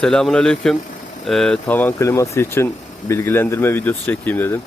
Selamun Aleyküm. Ee, tavan kliması için bilgilendirme videosu çekeyim dedim.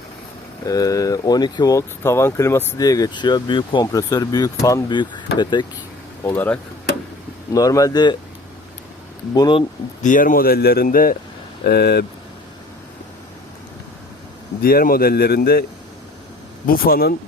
Ee, 12 volt tavan kliması diye geçiyor. Büyük kompresör, büyük fan, büyük petek olarak. Normalde bunun diğer modellerinde e, diğer modellerinde bu fanın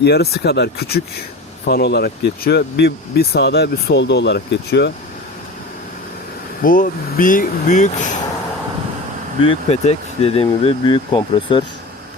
yarısı kadar küçük fan olarak geçiyor. Bir, bir sağda bir solda olarak geçiyor. Bu bir büyük büyük petek dediğim gibi büyük kompresör.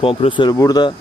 Kompresörü burada.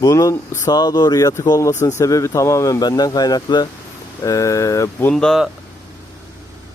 Bunun sağa doğru yatık olmasının sebebi tamamen benden kaynaklı. Ee, bunda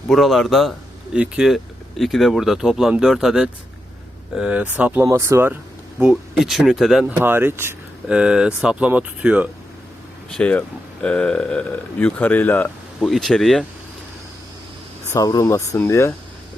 buralarda iki iki de burada toplam 4 adet e, saplaması var. Bu iç üniteden hariç e, saplama tutuyor şeye e, yukarıyla bu içeriye savrulmasın diye.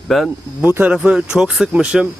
Ben bu tarafı çok sıkmışım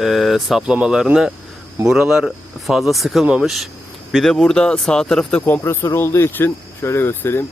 e, saplamalarını. Buralar fazla sıkılmamış. Bir de burada sağ tarafta kompresör olduğu için şöyle göstereyim.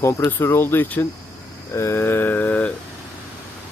Kompresör olduğu için e,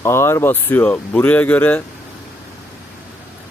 ağır basıyor. Buraya göre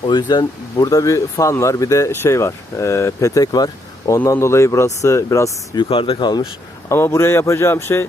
o yüzden burada bir fan var bir de şey var e, petek var. Ondan dolayı burası biraz yukarıda kalmış. Ama buraya yapacağım şey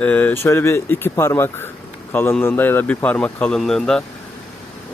e, şöyle bir iki parmak kalınlığında ya da bir parmak kalınlığında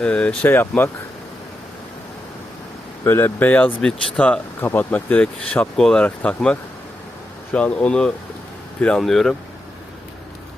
e, şey yapmak. Böyle beyaz bir çıta kapatmak direkt şapka olarak takmak. Şu an onu planlıyorum.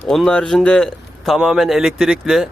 Onun haricinde tamamen elektrikli.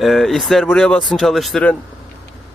E, ister buraya basın çalıştırın,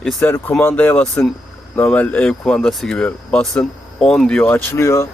ister kumandaya basın normal ev kumandası gibi basın. 10 diyor açılıyor.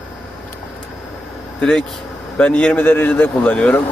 Direkt ben 20 derecede kullanıyorum.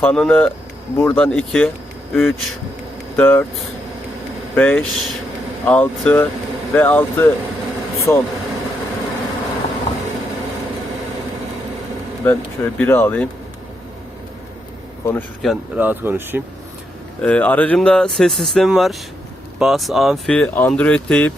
Fanını buradan 2, 3, 4, 5, 6 ve 6 son. Ben şöyle biri alayım. Konuşurken rahat konuşayım. Ee, aracımda ses sistemi var. Bas, amfi, Android teyip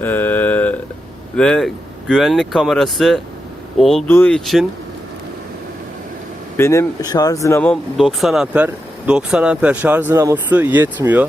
ee, ve güvenlik kamerası olduğu için benim şarj dinamom 90 amper. 90 amper şarj dinamosu yetmiyor.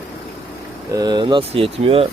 Ee, nasıl yetmiyor?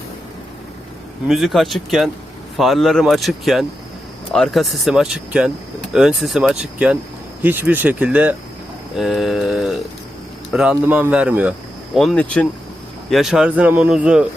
Müzik açıkken, farlarım açıkken, arka sesim açıkken, ön sesim açıkken hiçbir şekilde ee, randıman vermiyor. Onun için ya şarj dinamonuzu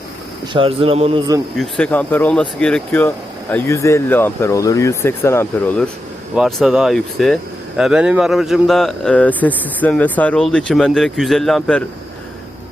şarj dinamonuzun yüksek amper olması gerekiyor. Yani 150 amper olur, 180 amper olur. Varsa daha. Yani benim aracımda e, ses sistemi vesaire olduğu için ben direkt 150 amper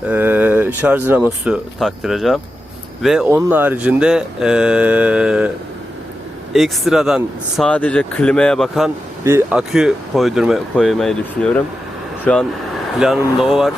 e, şarj dinamosu taktıracağım. Ve onun haricinde e, ekstradan sadece klimaya bakan bir akü koydurma, koymayı düşünüyorum. Şu an planımda o var.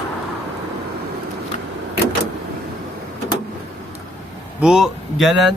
Bu gelen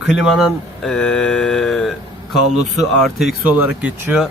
klimanın eee, kablosu artı olarak geçiyor.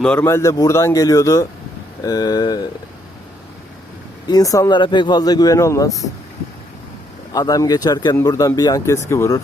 Normalde buradan geliyordu. Eee insanlara pek fazla güven olmaz. Adam geçerken buradan bir yan keski vurur.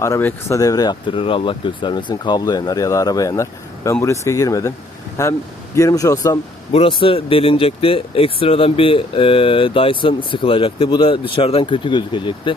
Arabaya kısa devre yaptırır Allah göstermesin. Kablo yanar ya da araba yanar. Ben bu riske girmedim. Hem girmiş olsam burası delinecekti. Ekstradan bir e, Dyson sıkılacaktı. Bu da dışarıdan kötü gözükecekti.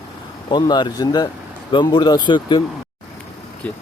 Onun haricinde ben buradan söktüm. Ki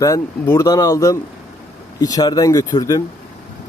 ben buradan aldım. içeriden götürdüm.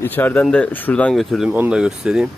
İçeriden de şuradan götürdüm. Onu da göstereyim.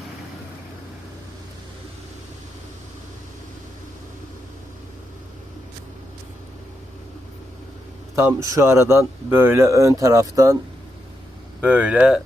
Tam şu aradan böyle ön taraftan böyle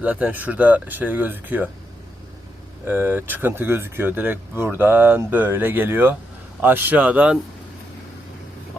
zaten şurada şey gözüküyor. Ee, çıkıntı gözüküyor. Direkt buradan böyle geliyor. Aşağıdan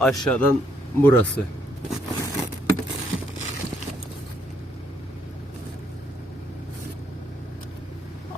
aşağıdan burası.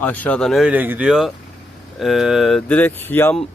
Aşağıdan öyle gidiyor. Ee, direkt yan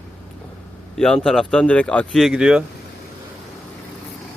yan taraftan direkt aküye gidiyor.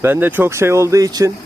Bende çok şey olduğu için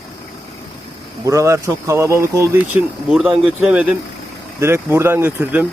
buralar çok kalabalık olduğu için buradan götüremedim. Direkt buradan götürdüm.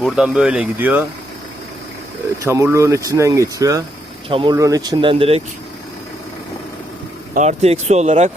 Buradan böyle gidiyor. Ee, Çamurluğun içinden geçiyor. Çamurluğun içinden direkt artı eksi olarak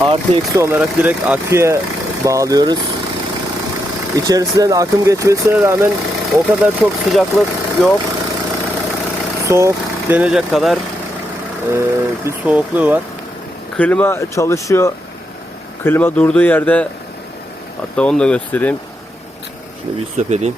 artı eksi olarak direkt aküye bağlıyoruz. İçerisinden akım geçmesine rağmen o kadar çok sıcaklık yok. Soğuk denecek kadar e, bir soğukluğu var. Klima çalışıyor. Klima durduğu yerde hatta onu da göstereyim. Şunu bir stop edeyim.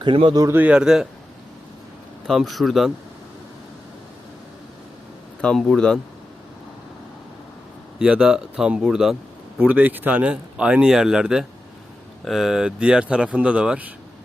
Klima durduğu yerde tam şuradan tam buradan ya da tam buradan. Burada iki tane aynı yerlerde. Ee, diğer tarafında da var.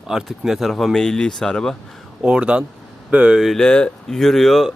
Artık ne tarafa meyilliyse araba. Oradan böyle yürüyor,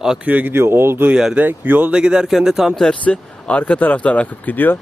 akıyor gidiyor olduğu yerde. Yolda giderken de tam tersi arka taraftan akıp gidiyor.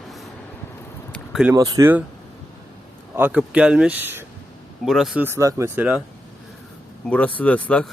Klima suyu akıp gelmiş. Burası ıslak mesela. Burası da ıslak.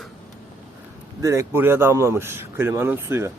Direkt buraya damlamış klimanın suyu.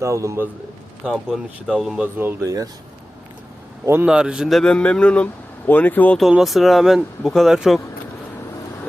Davlumbaz, tamponun içi davlumbazın olduğu yer. Onun haricinde ben memnunum. 12 volt olmasına rağmen bu kadar çok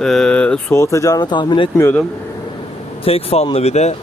e, soğutacağını tahmin etmiyordum. Tek fanlı bir de.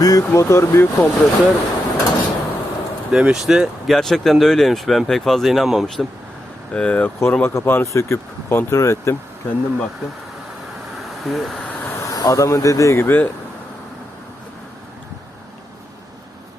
Büyük motor, büyük kompresör demişti. Gerçekten de öyleymiş. Ben pek fazla inanmamıştım. E, koruma kapağını söküp kontrol ettim. Kendim baktım. Adamın dediği gibi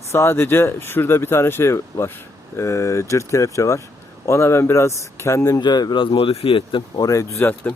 sadece şurada bir tane şey var. E, cırt kelepçe var. Ona ben biraz kendimce biraz modifiye ettim. Orayı düzelttim.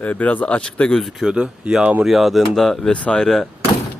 E, biraz açıkta gözüküyordu. Yağmur yağdığında vesaire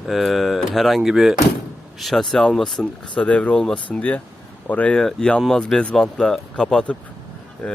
e, herhangi bir şasi almasın, kısa devre olmasın diye orayı yanmaz bez bantla kapatıp e,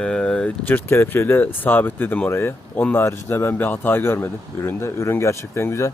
cırt kelepçeyle sabitledim orayı. Onun haricinde ben bir hata görmedim üründe. Ürün gerçekten güzel.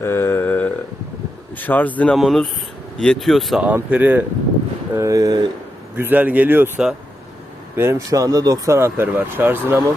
E, şarj dinamonuz yetiyorsa, amperi e, güzel geliyorsa benim şu anda 90 amper var şarj dinamom.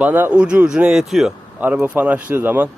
Bana ucu ucuna yetiyor. Araba fan açtığı zaman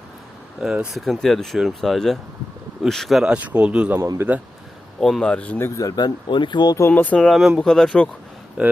e, sıkıntıya düşüyorum sadece. Işıklar açık olduğu zaman bir de. Onun haricinde güzel. Ben 12 volt olmasına rağmen bu kadar çok e,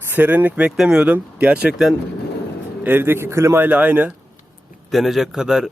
serinlik beklemiyordum. Gerçekten evdeki klimayla aynı. Denecek kadar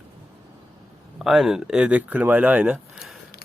aynı. Evdeki klimayla aynı.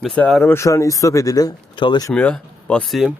Mesela araba şu an istop edili. Çalışmıyor. Basayım.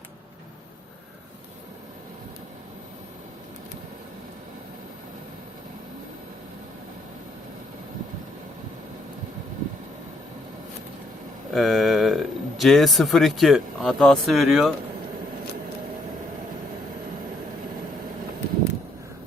Ee, C02 hatası veriyor.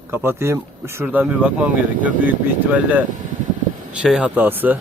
Kapatayım. Şuradan bir bakmam gerekiyor. Büyük bir ihtimalle şey hatası.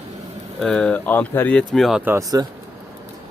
e, amper yetmiyor hatası.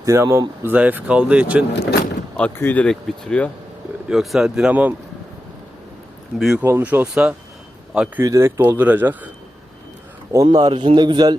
Dinamom zayıf kaldığı için aküyü direkt bitiriyor. Yoksa dinamom büyük olmuş olsa aküyü direkt dolduracak. Onun haricinde güzel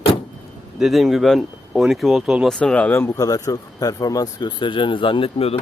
dediğim gibi ben 12 volt olmasına rağmen bu kadar çok performans göstereceğini zannetmiyordum.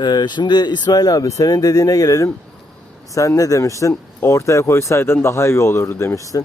Ee, şimdi İsmail abi senin dediğine gelelim. Sen ne demiştin? Ortaya koysaydın daha iyi olurdu demiştin.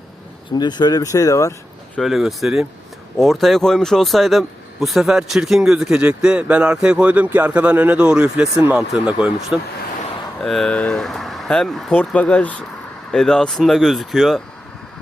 Şimdi şöyle bir şey de var. Şöyle göstereyim. Ortaya koymuş olsaydım bu sefer çirkin gözükecekti. Ben arkaya koydum ki arkadan öne doğru üflesin mantığında koymuştum. Ee, hem port bagaj edasında gözüküyor.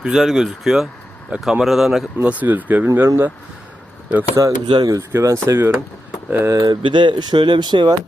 Güzel gözüküyor. Ya kamerada na- nasıl gözüküyor bilmiyorum da. Yoksa güzel gözüküyor. Ben seviyorum. Ee, bir de şöyle bir şey var.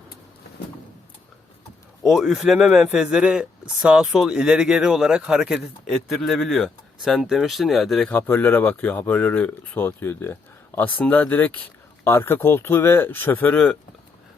O üfleme menfezleri sağ sol ileri geri olarak hareket et- ettirilebiliyor. Sen demiştin ya direkt hoparlöre bakıyor, hoparlörü soğutuyor diye. Aslında direkt arka koltuğu ve şoförü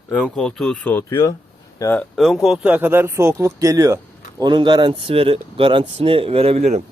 ön koltuğu soğutuyor. Ya ön koltuğa kadar soğukluk geliyor. Onun garantisi veri- garantisini verebilirim.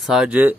Sadece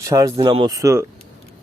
şarj dinamosu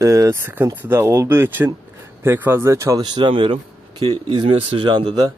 e, sıkıntıda olduğu için pek fazla çalıştıramıyorum ki İzmir sıcağında da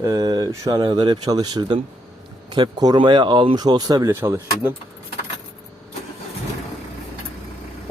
e, şu ana kadar hep çalıştırdım. Hep korumaya almış olsa bile çalıştırdım.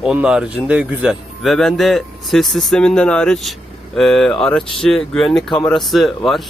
Onun haricinde güzel. Ve bende ses sisteminden hariç e, araç içi güvenlik kamerası var.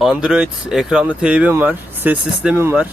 Android ekranlı teybim var. Ses sistemim var.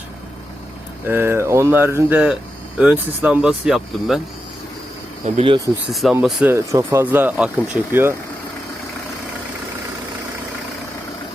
Ee, onun haricinde ön sis lambası yaptım ben. Yani biliyorsunuz sis lambası çok fazla akım çekiyor.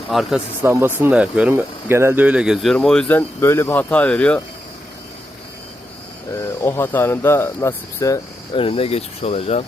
Arka sis lambasını da yapıyorum. Genelde öyle geziyorum. O yüzden böyle bir hata veriyor. Ee, o hatanın da nasipse önüne geçmiş olacağım.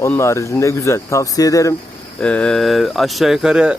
Onun haricinde güzel. Tavsiye ederim. Ee, aşağı yukarı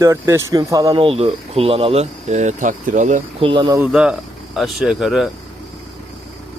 4-5 gün falan oldu kullanalı, e, taktiralı. Kullanalı da aşağı yukarı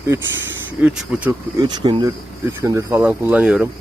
3 üç buçuk 3 gündür 3 gündür falan kullanıyorum.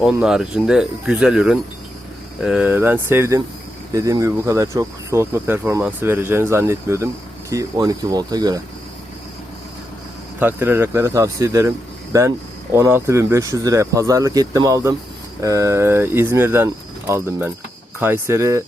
Onun haricinde güzel ürün. Ee, ben sevdim. Dediğim gibi bu kadar çok soğutma performansı vereceğini zannetmiyordum ki 12 volta göre. Taktıracaklara tavsiye ederim. Ben 16.500 liraya pazarlık ettim aldım. Ee, İzmir'den aldım ben. Kayseri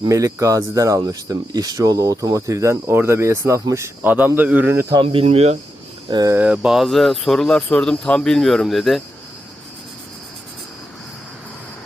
Melik Gazi'den almıştım. İşçioğlu Otomotiv'den. Orada bir esnafmış. Adam da ürünü tam bilmiyor. Ee, bazı sorular sordum tam bilmiyorum dedi.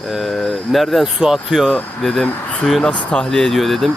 Ee, nereden su atıyor dedim. Suyu nasıl tahliye ediyor dedim.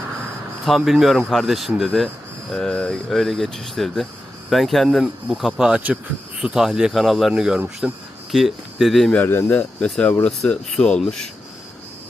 Tam bilmiyorum kardeşim dedi. Ee, öyle geçiştirdi. Ben kendim bu kapağı açıp su tahliye kanallarını görmüştüm. Ki dediğim yerden de mesela burası su olmuş.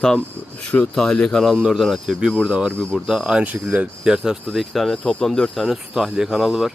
Tam şu tahliye kanalının oradan atıyor. Bir burada var, bir burada. Aynı şekilde diğer tarafta da iki tane, toplam dört tane su tahliye kanalı var.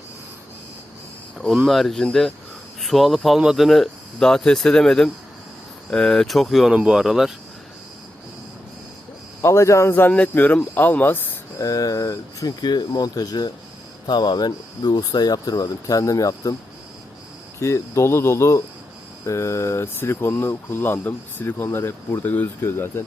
Onun haricinde su alıp almadığını daha test edemedim. Ee, çok yoğunum bu aralar. Alacağını zannetmiyorum. Almaz. Ee, çünkü montajı tamamen bir ustaya yaptırmadım. Kendim yaptım. Ki dolu dolu e, silikonunu kullandım. Silikonlar hep burada gözüküyor zaten.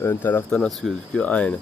Ön tarafta nasıl gözüküyor? Aynı.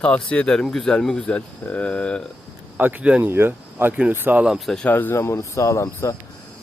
Tavsiye ederim. Güzel mi? Güzel. Ee, aküden yiyor. Akünüz sağlamsa, şarj dinamonuz sağlamsa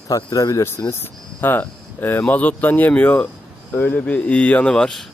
taktırabilirsiniz. Ha, e, mazottan yemiyor. Öyle bir iyi yanı var.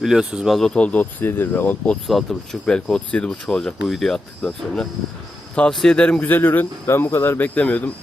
Biliyorsunuz mazot oldu 37 lira. 36,5 belki 37,5 olacak bu videoyu attıktan sonra. Tavsiye ederim güzel ürün. Ben bu kadar beklemiyordum.